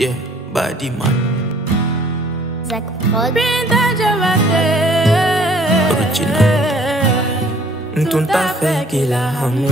yeah body man Zach Rod Original Tout à fait qu'il a hamé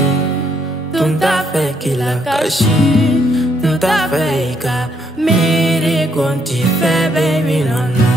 Tout à fait qu'il a caché Tout à fait qu'il a Mere conti fe baby nonna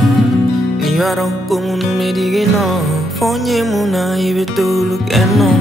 Ni varo como no. Me diga no. Fonye muna ibe tolu que no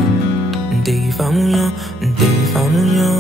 Ndegi famuño, ndegi famuño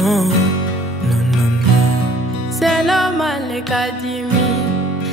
C'est normal les kadimi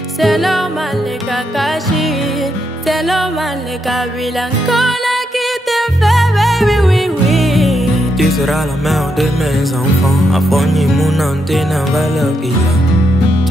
C'est normal les kakashi C'est normal les kabilankona qui te fait baby oui oui. Tu seras la mère de mes enfants. Afonyi mon antenne valeur qu'il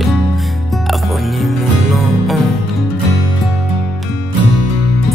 a Afonyi mon nom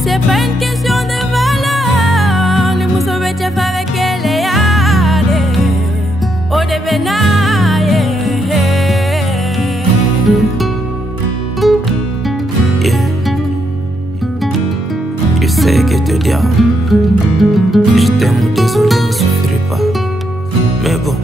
C'est pas une question Yeah. Je sais que te dire Je t'aime désolé ne suffirait pas Mais bon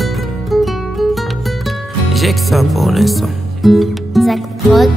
J'ai que ça pour l'instant Zach Prod.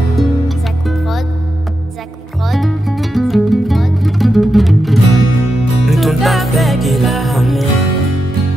Zach Prod. Zach Prod. Tout à fait qu'il a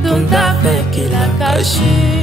Tout à fait qu'il a caché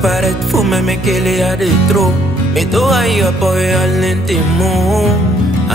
Păi pare fumeme chelea de tru Me tu ahí apoi al lentimo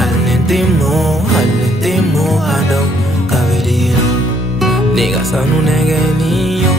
Al lentimo, al lentimo Adau caverino Nega sa nu nege niyo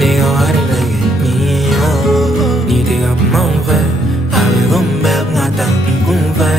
Nega wari nege niyo Ni te gap manfe Ave gombe ngata nkumfe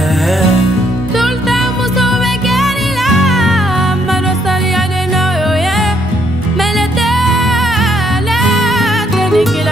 Tranquila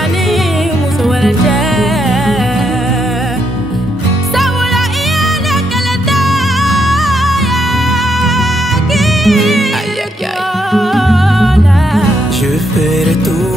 Je ferai tout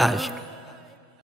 sacanagem.